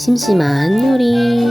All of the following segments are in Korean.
심심한 요리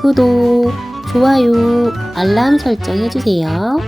구독, 좋아요, 알람 설정 해주세요.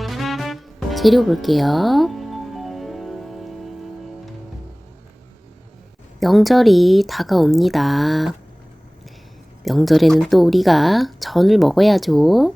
재료 볼게요. 명절이 다가옵니다. 명절에는 또 우리가 전을 먹어야죠.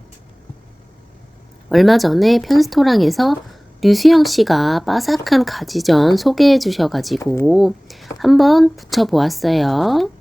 얼마 전에 편스토랑에서 류수영 씨가 바삭한 가지전 소개해 주셔가지고 한번 부쳐보았어요.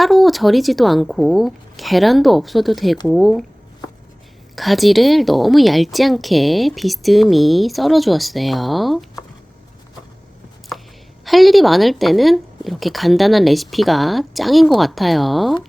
따로 절이지도 않고 계란도 없어도 되고 가지를 너무 얇지 않게 비스듬히 썰어 주었어요. 할 일이 많을 때는 이렇게 간단한 레시피가 짱인 것 같아요.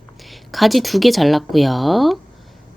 가지 두 개 잘랐고요.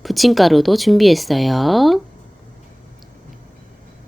부침가루도 준비했어요.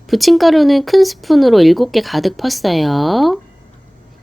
부침가루는 큰 스푼으로 7개 가득 펐어요.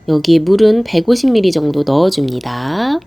여기에 물은 150ml 정도 넣어줍니다.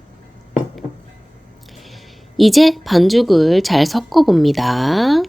이제 반죽을 잘 섞어 봅니다.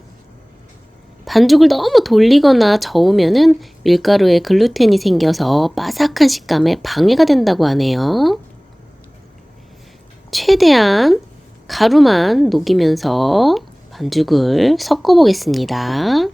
반죽을 너무 돌리거나 저으면은 밀가루에 글루텐이 생겨서 바삭한 식감에 방해가 된다고 하네요. 최대한 가루만 녹이면서 반죽을 섞어 보겠습니다.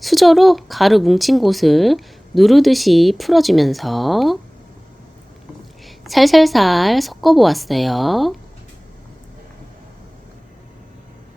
수저로 가루 뭉친 곳을 누르듯이 풀어주면서 살살살 섞어 보았어요.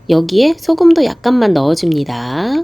여기에 소금도 약간만 넣어줍니다.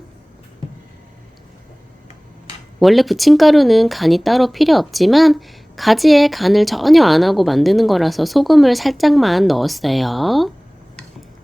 원래 부침가루는 간이 따로 필요 없지만 가지에 간을 전혀 안 하고 만드는 거라서 소금을 살짝만 넣었어요.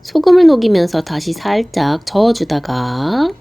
소금을 녹이면서 다시 살짝 저어주다가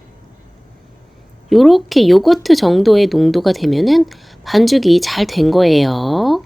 요렇게 요거트 정도의 농도가 되면은 반죽이 잘 된 거예요.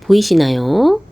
보이시나요?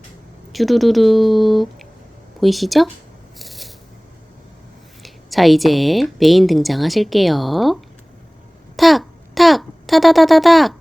쭈루루루 보이시죠? 자, 이제 메인 등장하실게요. 탁, 탁, 타다다다닥.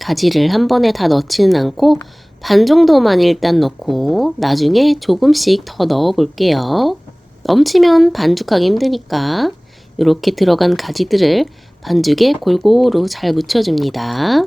가지를 한 번에 다 넣지는 않고 반 정도만 일단 넣고 나중에 조금씩 더 넣어 볼게요. 넘치면 반죽하기 힘드니까 이렇게 들어간 가지들을 반죽에 골고루 잘 묻혀줍니다.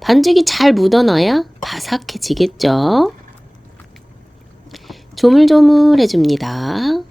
반죽이 잘 묻어놔야 바삭해지겠죠? 조물조물 해줍니다.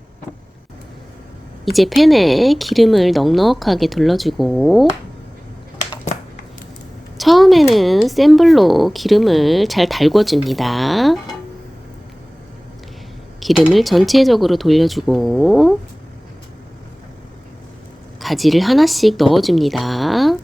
이제 팬에 기름을 넉넉하게 둘러주고 처음에는 센 불로 기름을 잘 달궈줍니다. 기름을 전체적으로 돌려주고 가지를 하나씩 넣어줍니다.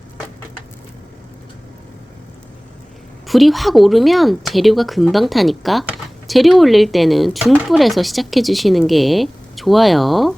불이 확 오르면 재료가 금방 타니까 재료 올릴 때는 중불에서 시작해 주시는 게 좋아요.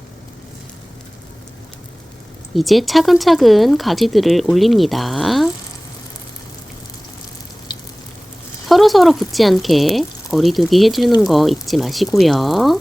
이제 차근차근 가지들을 올립니다. 서로서로 붙지 않게 거리두기 해주는 거 잊지 마시고요.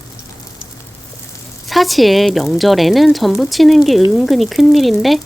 사실 명절에는 전 부치는 게 은근히 큰일인데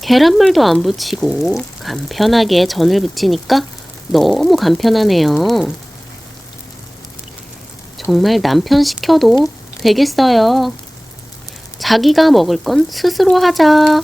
계란물도 안 부치고 간편하게 전을 부치니까 너무 간편하네요. 정말 남편 시켜도 되겠어요. 자기가 먹을 건 스스로 하자.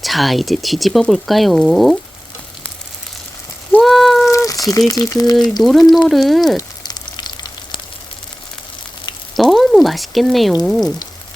자, 이제 뒤집어 볼까요? 와, 지글지글, 노릇노릇. 너무 맛있겠네요.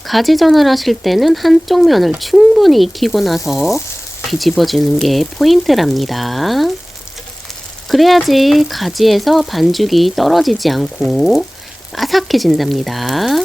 가지전을 하실 때는 한쪽 면을 충분히 익히고 나서 뒤집어 주는 게 포인트랍니다. 그래야지 가지에서 반죽이 떨어지지 않고 바삭해진답니다.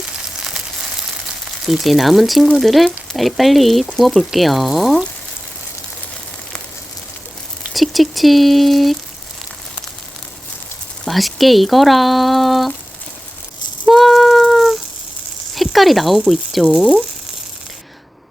이제 남은 친구들을 빨리빨리 구워볼게요. 칙칙칙. 맛있게 익어라. 와, 색깔이 나오고 있죠?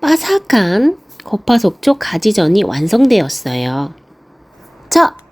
바삭한 겉바속촉 가지전이 완성되었어요.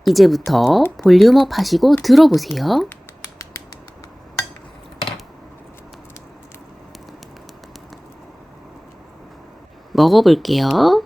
자, 이제부터 볼륨업 하시고 들어보세요. 먹어볼게요.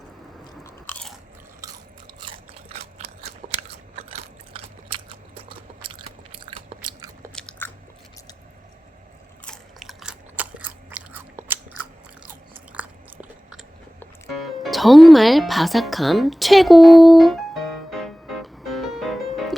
정말 바삭함 최고!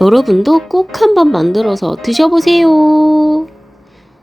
여러분도 꼭 한번 만들어서 드셔보세요.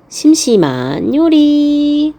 심심한 요리.